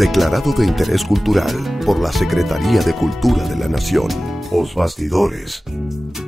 Declarado de interés cultural por la Secretaría de Cultura de la Nación. Os Bastidores.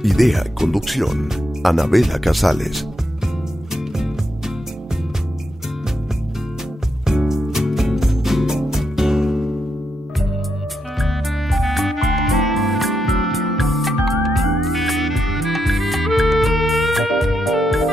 Idea conducción. Anabela Casales.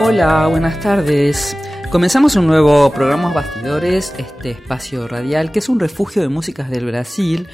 Hola, buenas tardes. Comenzamos un nuevo programa Bastidores, este espacio radial que es un refugio de músicas del Brasil,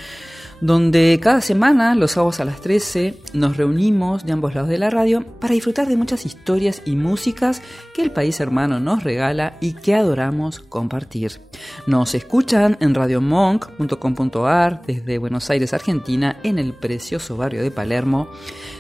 donde cada semana, los sábados a las 13, nos reunimos de ambos lados de la radio para disfrutar de muchas historias y músicas que el país hermano nos regala y que adoramos compartir. Nos escuchan en radiomonk.com.ar desde Buenos Aires, Argentina, en el precioso barrio de Palermo.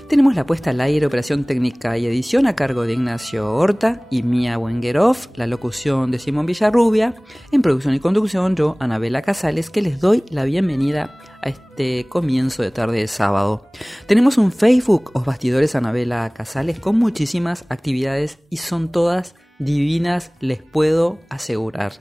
Tenemos la puesta al aire, operación técnica y edición a cargo de Ignacio Horta y Mia Wengeroff, la locución de Simón Villarrubia, en producción y conducción yo, Anabela Casales, que les doy la bienvenida a este comienzo de tarde de sábado. Tenemos un Facebook, Os Bastidores Anabela Casales, con muchísimas actividades y son todas divinas, les puedo asegurar.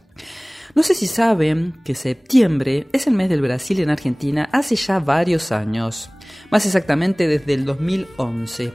No sé si saben que septiembre es el mes del Brasil en Argentina hace ya varios años, más exactamente desde el 2011,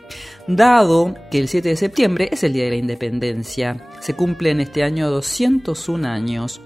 dado que el 7 de septiembre es el Día de la Independencia. Se cumplen este año 201 años,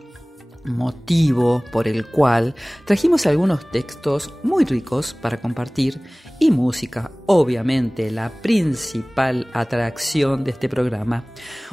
motivo por el cual trajimos algunos textos muy ricos para compartir y música, obviamente la principal atracción de este programa.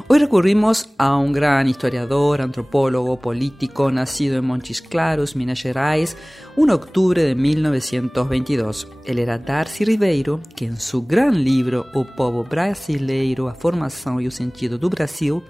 Hoy recurrimos a un gran historiador, antropólogo, político, nacido en Montes Claros, Minas Gerais, un octubre de 1922. Él era Darcy Ribeiro, que en su gran libro O Povo Brasileiro, a Formação e o Sentido do Brasil,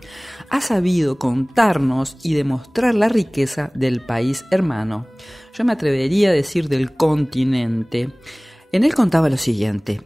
ha sabido contarnos y demostrar la riqueza del país hermano. Yo me atrevería a decir del continente. En él contaba lo siguiente.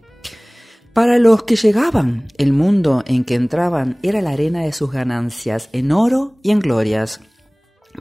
Para los que llegaban, el mundo en que entraban era la arena de sus ganancias en oro y en glorias.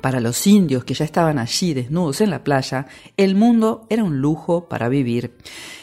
Para los indios que ya estaban allí desnudos en la playa, el mundo era un lujo para vivir.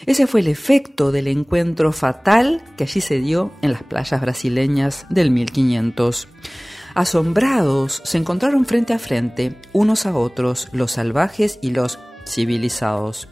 Ese fue el efecto del encuentro fatal que allí se dio en las playas brasileñas del 1500. Asombrados, se encontraron frente a frente, unos a otros, los salvajes y los civilizados.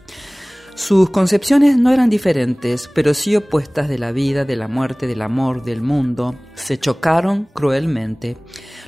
Sus concepciones no eran diferentes, pero sí opuestas de la vida, de la muerte, del amor, del mundo. Se chocaron cruelmente.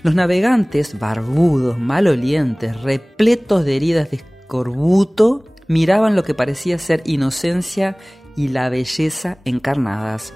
Los navegantes, barbudos, malolientes, repletos de heridas de escorbuto, miraban lo que parecía ser inocencia y la belleza encarnadas.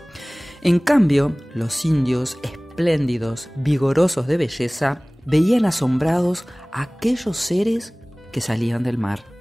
En cambio, los indios, espléndidos, vigorosos de belleza, veían asombrados aquellos seres que salían del mar.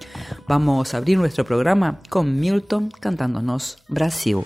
Vamos a abrir nuestro programa con Milton cantándonos Brasil.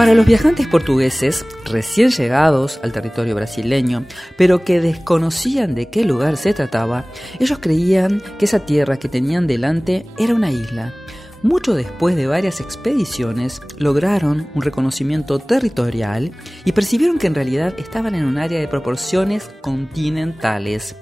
Para los viajantes portugueses, recién llegados al territorio brasileño, pero que desconocían de qué lugar se trataba, ellos creían que esa tierra que tenían delante era una isla. Mucho después de varias expediciones, lograron un reconocimiento territorial y percibieron que en realidad estaban en un área de proporciones continentales.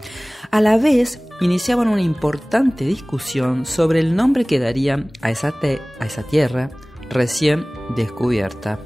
A la vez, iniciaban una importante discusión sobre el nombre que darían a esa, a esa tierra, recién descubierta.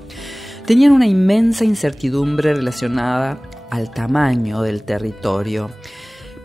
Tenían una inmensa incertidumbre relacionada al tamaño del territorio.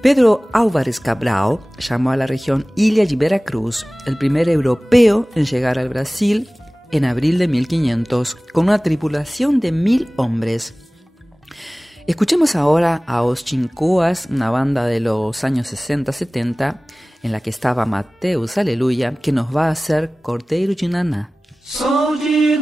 Pedro Álvarez Cabral llamó a la región Ilha de Veracruz el primer europeo en llegar al Brasil en abril de 1500 con una tripulación de mil hombres. Escuchemos ahora a Os Chincoas, una banda de los años 60-70 en la que estaba Mateus Aleluya, que nos va a hacer Corteiro de Sou de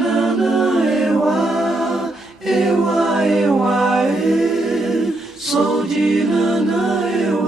Nanaewa.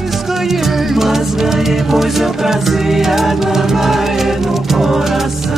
Mas ganhei, mas ganhei, pois eu trazia Nanaê no coração.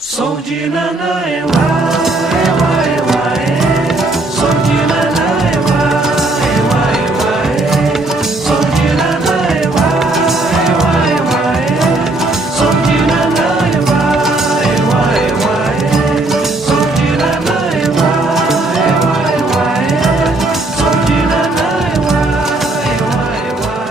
Sou de Nanaewa,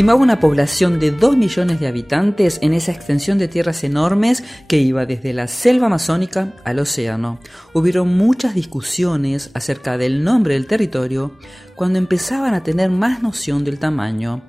estimaba una población de 2 millones de habitantes en esa extensión de tierras enormes que iba desde la selva amazónica al océano. Hubieron muchas discusiones acerca del nombre del territorio cuando empezaban a tener más noción del tamaño.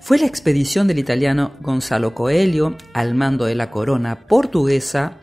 Fue la expedición del italiano Gonzalo Coelho al mando de la corona portuguesa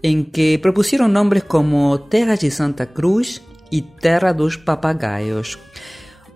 en que propusieron nombres como Terra de Santa Cruz y Terra dos Papagaios.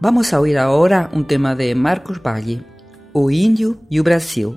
Vamos a oír ahora un tema de Marcos Valle, O Índio e o Brasil.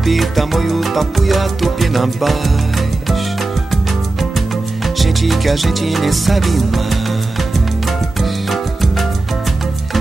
Tupi tamoio tapuia tupi Tupinambás. Gente que a gente nem sabe mais.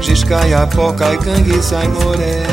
Giscaiapoca e Canguiça e Moréis.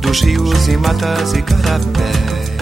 Dos rios e matas e carapés.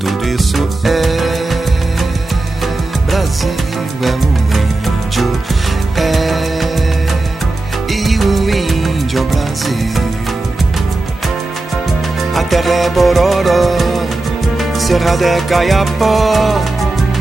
Tudo isso é terra é Bororó, Cerrada é Caiapó,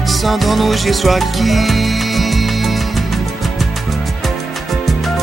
são donos disso aqui.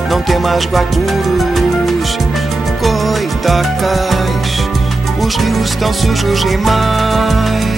Não tem mais guacurus, coitacais, os rios estão sujos demais.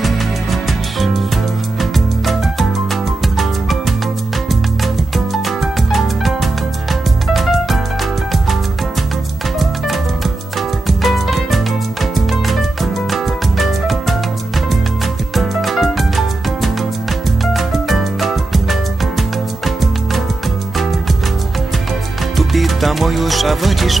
Tamoios, chavantes,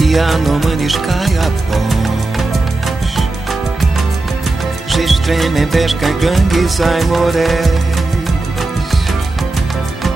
E anomanes, caiapós Gestremembés, cangangues, aimorés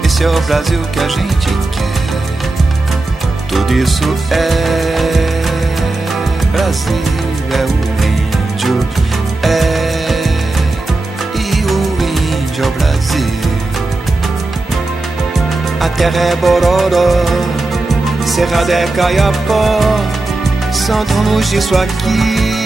Esse é o Brasil que a gente quer Tudo isso é Brasil, é o índio a terra é Bororó, Cerrada é Caiapó, donos disso aqui.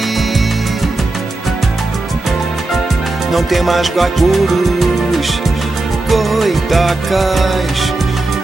Não tem mais guacurus, coitacais,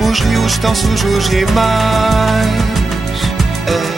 os rios estão sujos demais. É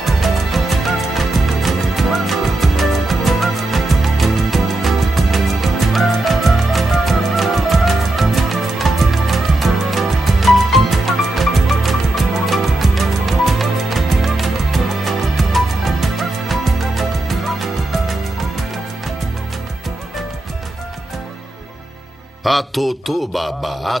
Atoto baba.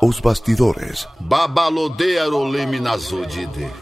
Os bastidores,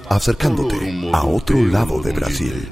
acercándote a otro lado de Brasil.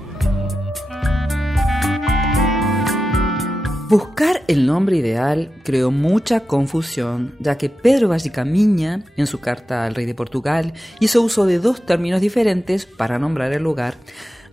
Buscar el nombre ideal creó mucha confusión, ya que Pedro Vallecamiña, en su carta al rey de Portugal, hizo uso de dos términos diferentes para nombrar el lugar,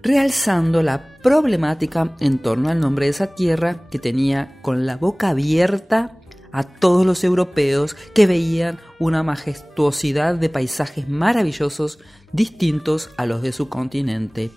realzando la problemática en torno al nombre de esa tierra que tenía con la boca abierta a todos los europeos que veían una majestuosidad de paisajes maravillosos distintos a los de su continente.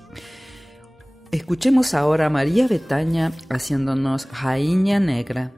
Escuchemos ahora a María Betaña haciéndonos Jaíña Negra.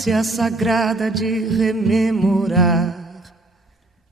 Ânsia sagrada de rememorar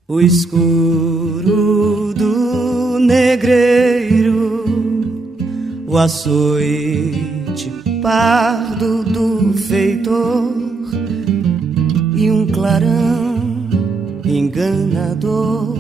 o escuro do negreiro, o açoite pardo do feitor e um clarão enganador.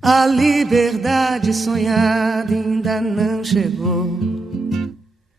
A liberdade sonhada ainda não chegou.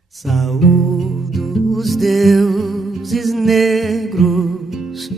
Saúdo os deuses negros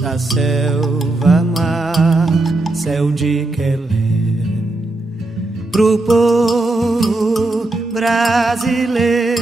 da selva mar, céu de Quelé, pro povo brasileiro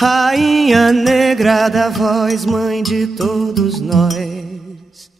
Rainha negra da voz, mãe de todos nós.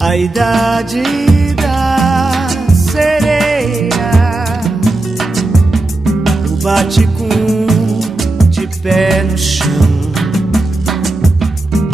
A idade da sereia, Vaticum de pé no chão.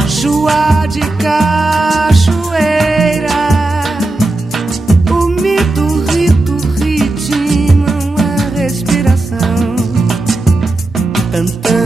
Joá de cachoeira, o mito, rito, ritmo a respiração. Tantã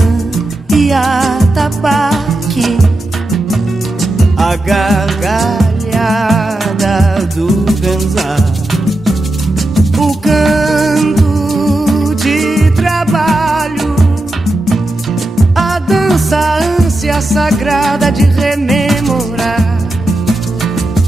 e atabaque, a gargalhada do ganzar. O can. A dança, a ânsia sagrada de rememorar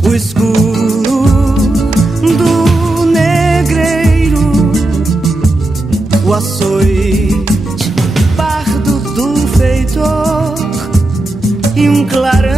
o escuro do negreiro, o açoite e um clarão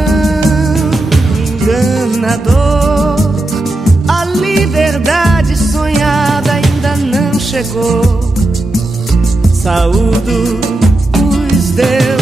enganador. A liberdade sonhada ainda não chegou. Saúdo os deuses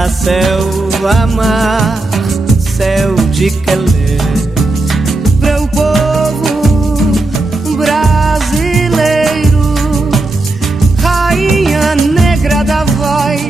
da selva mar, céu de Quelé. Meu povo brasileiro, rainha negra da voz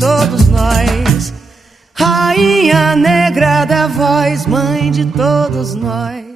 todos nós. Rainha negra da voz, mãe de todos nós.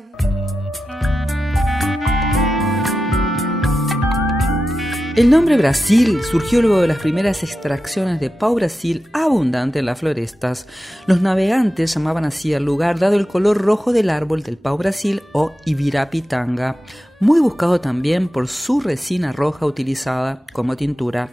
El nombre Brasil surgió luego de las primeras extracciones de pau Brasil abundante en las florestas. Los navegantes llamaban así al lugar dado el color rojo del árbol del pau Brasil o Ibirapitanga, muy buscado también por su resina roja utilizada como tintura.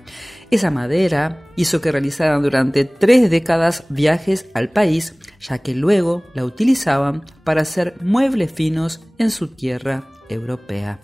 Esa madera hizo que realizaran durante tres décadas viajes al país, ya que luego la utilizaban para hacer muebles finos en su tierra europea.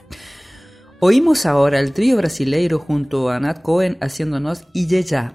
Oímos ahora el trío brasileiro junto a Nat Cohen haciéndonos Iyeya.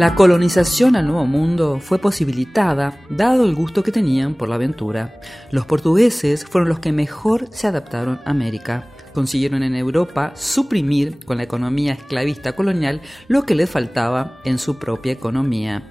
La colonización al Nuevo Mundo fue posibilitada dado el gusto que tenían por la aventura. Los portugueses fueron los que mejor se adaptaron a América. Consiguieron en Europa suprimir con la economía esclavista colonial lo que les faltaba en su propia economía.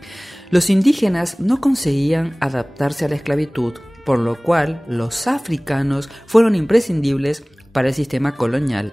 Los indígenas no conseguían adaptarse a la esclavitud, por lo cual los africanos fueron imprescindibles para el sistema colonial.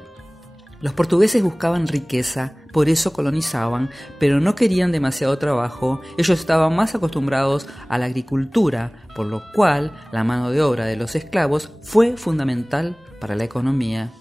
Los portugueses buscaban riqueza, por eso colonizaban, pero no querían demasiado trabajo, ellos estaban más acostumbrados a la agricultura, por lo cual la mano de obra de los esclavos fue fundamental para la economía.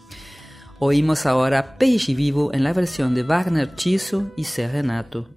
Oímos ahora Peixe Vivo en la versión de Wagner Chiso y Serenato.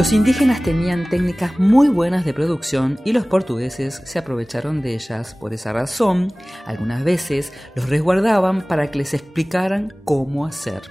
Los indígenas tenían técnicas muy buenas de producción y los portugueses se aprovecharon de ellas. Por esa razón, algunas veces los resguardaban para que les explicaran cómo hacer.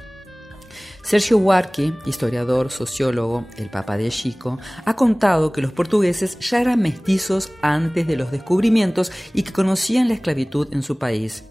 Sergio Huarque, historiador, sociólogo, el Papa de Chico, ha contado que los portugueses ya eran mestizos antes de los descubrimientos y que conocían la esclavitud en su país.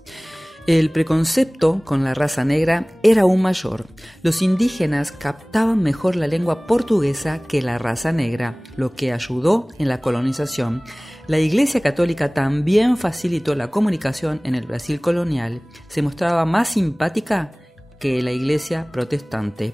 El preconcepto con la raza negra era aún mayor. Los indígenas captaban mejor la lengua portuguesa que la raza negra, lo que ayudó en la colonización. La Iglesia Católica también facilitó la comunicación en el Brasil colonial. Se mostraba más simpática que la Iglesia protestante.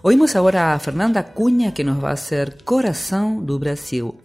Oímos ahora a Fernanda Cuña que nos va a hacer Corazón do Brasil.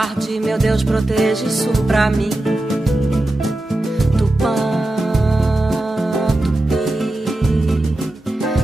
Guarde, meu Deus proteja isso pra mim. Tupã, tupi.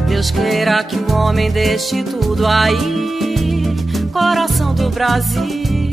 Deus queira que o homem deixe tudo aí. Coração do Brasil,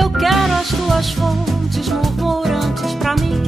eu quero as tuas fontes murmurantes pra mim.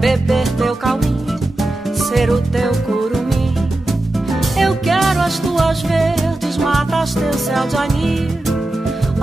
Beber teu cauim, ser o teu curumim. Eu quero as tuas verdes matas, teu céu de anil.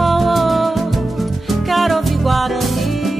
Oh, quero ouvir Guarani.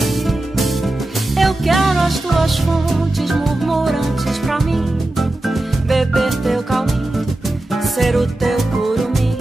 Eu quero as tuas fontes murmurantes pra mim. Beber teu cauim, ser o teu curumim.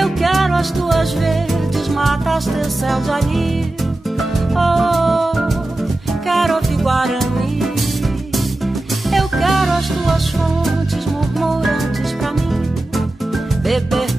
Eu quero as tuas verdes matas, teu céu de anil. Oh, oh, quero ouvir Guarani. Eu quero as tuas fontes murmurantes pra mim. Beber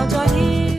靠在你。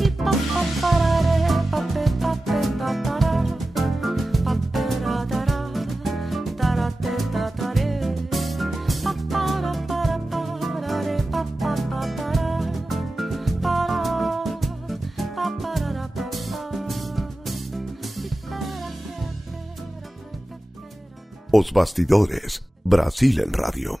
Os Bastidores, Brasil en Radio.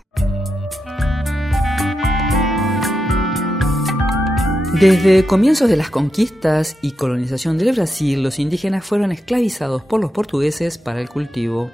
Desde comienzos de las conquistas y colonización del Brasil, los indígenas fueron esclavizados por los portugueses para el cultivo.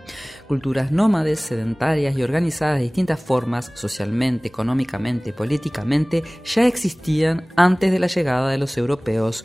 Culturas nómades, sedentarias y organizadas de distintas formas, socialmente, económicamente, políticamente, ya existían antes de la llegada de los europeos.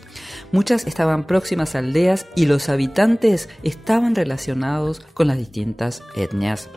Muchas estaban próximas a aldeas y los habitantes estaban relacionados con las distintas etnias.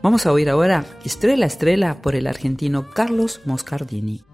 Vamos a oír ahora Estrella Estrella por el argentino Carlos Moscardini.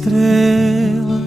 Estrela,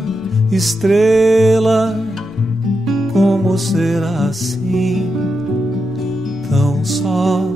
estrela, como será assim? Tão só,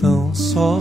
tão só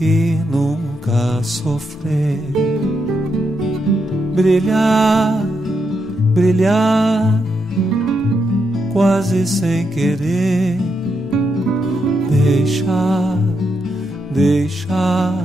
e nunca sofrer. Brilhar, brilhar, quase sem querer. Deixar, deixar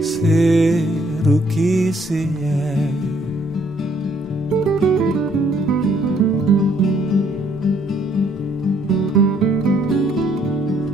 ser o que se é.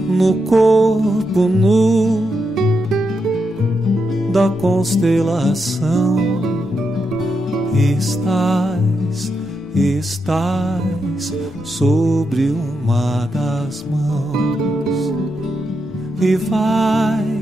No corpo nu da constelação estás, estás sobre uma das mãos e vais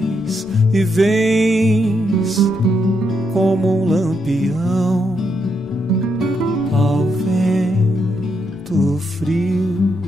e vens como um lampião ao vento frio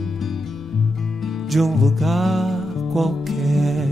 de um lugar qualquer.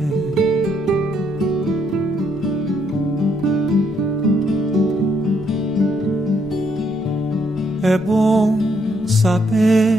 É bom saber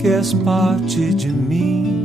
que és parte de mim,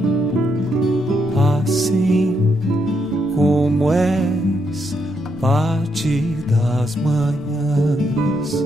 como és parte das manhãs.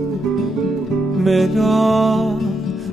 Melhor,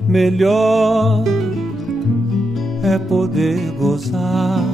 melhor é poder gozar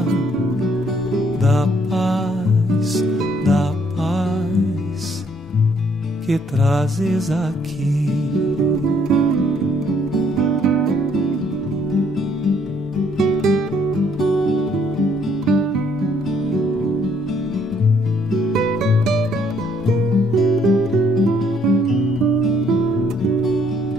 da paz, da paz que trazes aqui.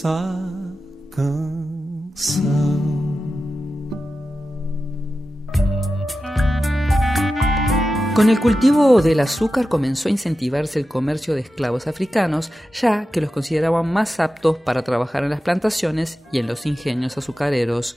sacão. Del azúcar comenzó a incentivarse el comercio de esclavos africanos, ya que los consideraban más aptos para trabajar en las plantaciones y en los ingenios azucareros.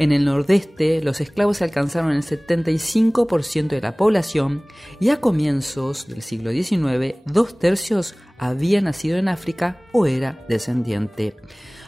En el nordeste, los esclavos alcanzaron el 75% de la población y a comienzos del siglo XIX, dos tercios había nacido en África o era descendiente.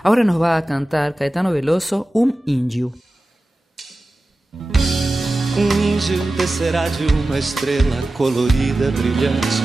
Ahora nos va a cantar Caetano Veloso un Inju. Um índio descerá de uma estrela colorida, brilhante.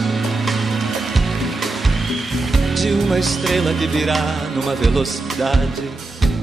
De uma estrela que virá numa velocidade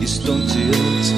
estonteante.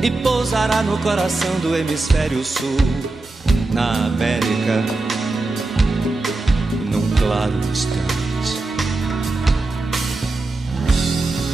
E pousará no coração do hemisfério sul, na América, num claro instante.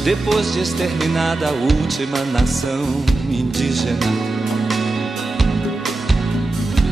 Depois de exterminada a última nação indígena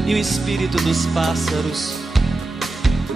e o espírito dos pássaros,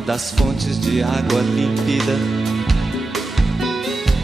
das fontes de água límpida,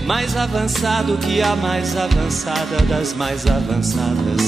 mais avançado que a mais avançada das mais avançadas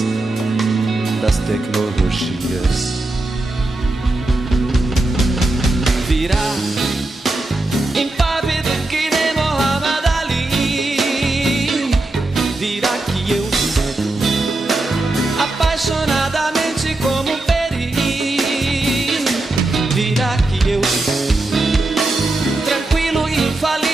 das tecnologias.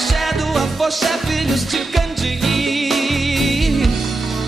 Virá Poxa, filhos de Candi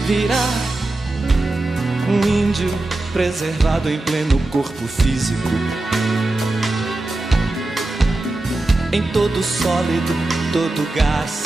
virá um índio preservado em pleno corpo físico. Em todo sólido, todo gás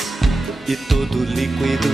e todo líquido.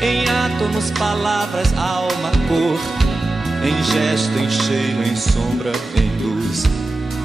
Em átomos, palavras, alma, cor. Em gesto, em cheiro, em sombra, em luz,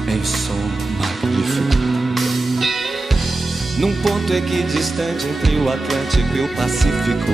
em som num ponto equidistante entre o Atlântico e o Pacífico.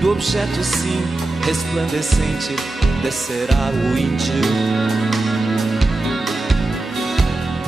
Do objeto sim resplandecente descerá o índio.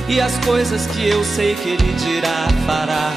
E as coisas que eu sei que ele dirá, fará,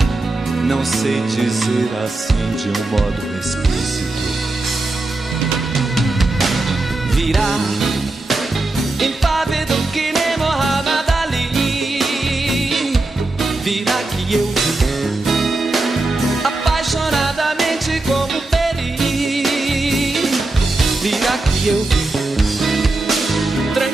não sei dizer assim de um modo explícito. Virá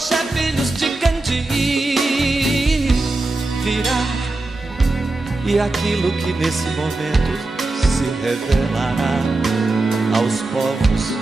afoxé filhos de Gandhi virá. E aquilo que nesse momento se revelará aos povos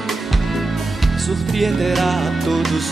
surpreenderá a todos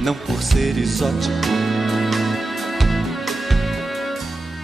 não por ser exótico,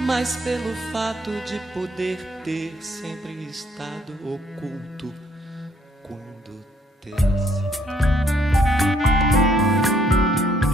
mas pelo fato de poder ter sempre estado oculto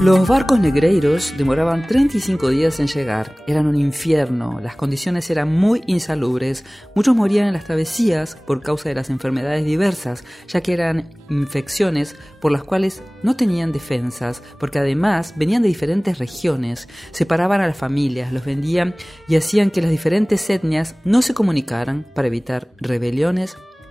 Los barcos negreiros demoraban 35 días en llegar, eran un infierno, las condiciones eran muy insalubres, muchos morían en las travesías por causa de las enfermedades diversas, ya que eran infecciones por las cuales no tenían defensas, porque además venían de diferentes regiones, separaban a las familias, los vendían y hacían que las diferentes etnias no se comunicaran para evitar rebeliones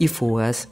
y fugas.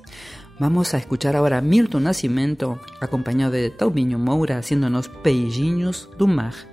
Vamos a escuchar ahora Milton Nascimento, acompañado de Taubinho Moura, haciéndonos Beijinhos do Mar.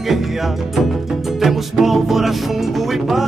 guerrear. Temos pólvora, chumbo e pá.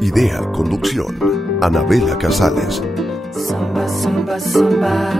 Idea, conducción, Anabela Casales. Samba, samba, samba.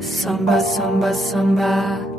Samba, samba, samba.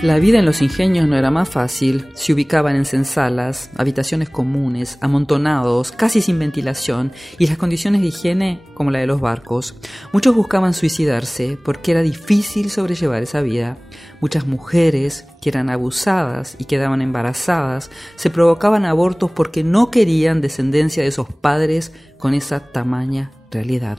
La vida en los ingenios no era más fácil, se ubicaban en sensalas, habitaciones comunes, amontonados, casi sin ventilación, y las condiciones de higiene como la de los barcos. Muchos buscaban suicidarse porque era difícil sobrellevar esa vida. Muchas mujeres, que eran abusadas y quedaban embarazadas, se provocaban abortos porque no querían descendencia de esos padres con esa tamaña realidad.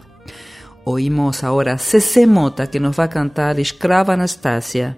Oímos ahora Cece Mota que nos va a cantar Escrava Anastasia.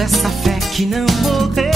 Guardando essa fé que não morreu.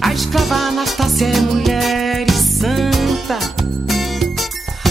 A escrava Anastácia é mulher e santa.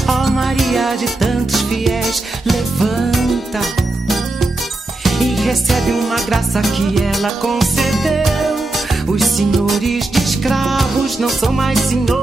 Ó oh, Maria de tantos fiéis, levanta e recebe uma graça que ela concedeu. Os senhores de escravos não são mais senhores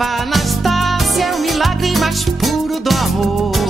Anastácia é o milagre mais puro do amor.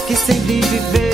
Que sempre viveu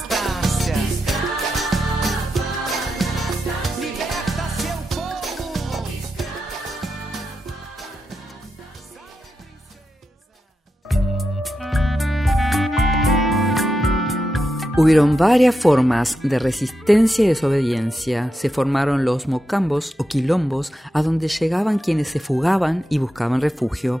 Hubieron varias formas de resistencia y desobediencia. Se formaron los mocambos o quilombos, a donde llegaban quienes se fugaban y buscaban refugio.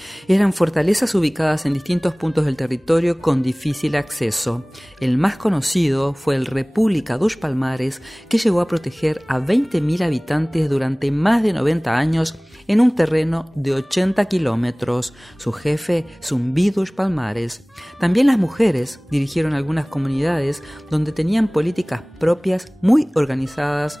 Eran fortalezas ubicadas en distintos puntos del territorio con difícil acceso. El más conocido fue el República dos Palmares, que llegó a proteger a 20.000 habitantes durante más de 90 años en un terreno de 80 kilómetros. Su jefe, Zumbi dos Palmares. También las mujeres dirigieron algunas comunidades donde tenían políticas propias muy organizadas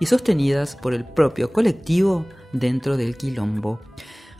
y sostenidas por el propio colectivo dentro del quilombo.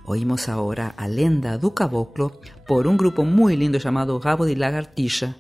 Oímos ahora a Lenda do Caboclo por un grupo muy lindo llamado Gabo de Lagartilla.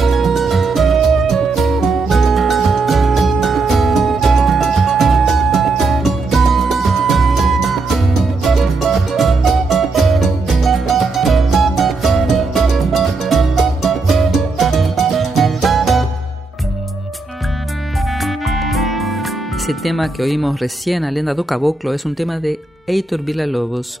Que oímos recién, Alenda do Caboclo, es un tema de Heitor Villa-Lobos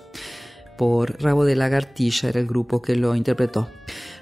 por Rabo de Lagartilla, era el grupo que lo interpretó.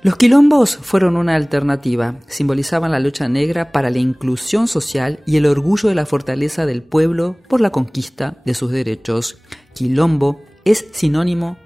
Los quilombos fueron una alternativa, simbolizaban la lucha negra para la inclusión social y el orgullo de la fortaleza del pueblo por la conquista de sus derechos. Quilombo es sinónimo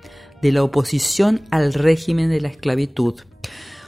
de la oposición al régimen de la esclavitud.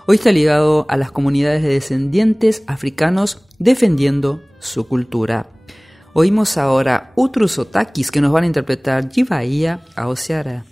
Hoy está ligado a las comunidades de descendientes africanos defendiendo su cultura. Oímos ahora otros otakis que nos van a interpretar Jivaía a Oceara.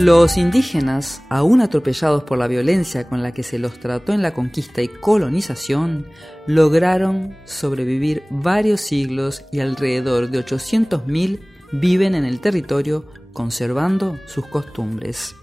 Los indígenas, aún atropellados por la violencia con la que se los trató en la conquista y colonización, lograron sobrevivir varios siglos y alrededor de 800.000 viven en el territorio conservando sus costumbres.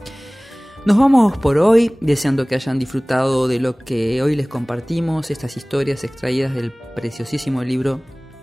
Nos vamos por hoy, deseando que hayan disfrutado de lo que hoy les compartimos, estas historias extraídas del preciosísimo libro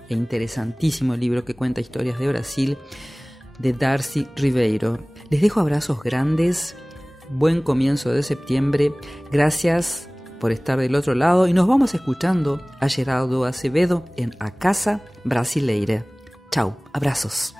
e interesantísimo libro que cuenta historias de Brasil de Darcy Ribeiro. Les dejo abrazos grandes, buen comienzo de septiembre, gracias por estar del otro lado y nos vamos escuchando a Gerardo Acevedo en A Casa Brasileira. Chau, abrazos.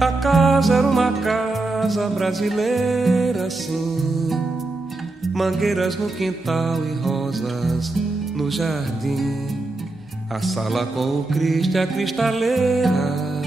A casa era uma casa brasileira, sim. Mangueiras no quintal e rosas no jardim. A sala com o Cristo e a cristaleira.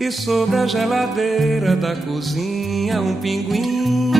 E sobre a geladeira da cozinha um pinguim.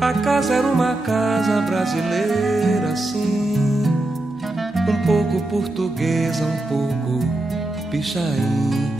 A casa era uma casa brasileira, sim. Um pouco portuguesa, um pouco pichain.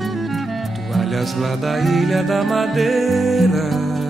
Toalhas lá da ilha da madeira.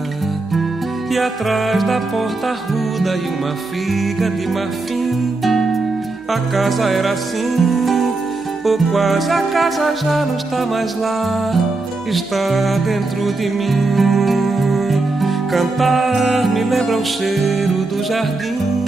E atrás da porta ruda e uma figa de marfim. A casa era assim, ou quase a casa já não está mais lá, está dentro de mim. Cantar me lembra o cheiro do jardim.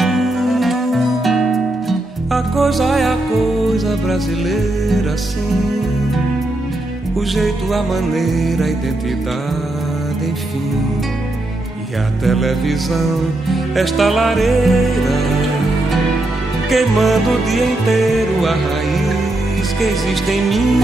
A coisa é a coisa brasileira, sim. O jeito, a maneira, a identidade, enfim. E a televisão, esta lareira queimando o dia inteiro a raiz que existe em mim.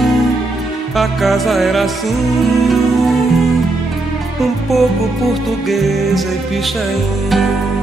A casa era assim, um pouco portuguesa e pichain.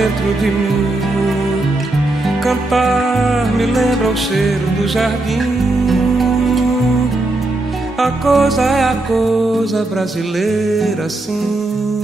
Dentro de mim. Cantar me lembra o cheiro do jardim. A coisa é a coisa brasileira, sim.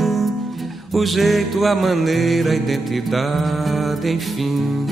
O jeito, a maneira, a identidade, enfim.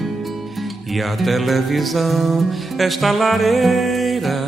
E a televisão, esta lareira,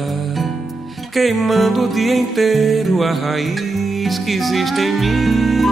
queimando o dia inteiro a raiz que existe em mim.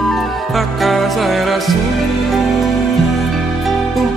A casa era assim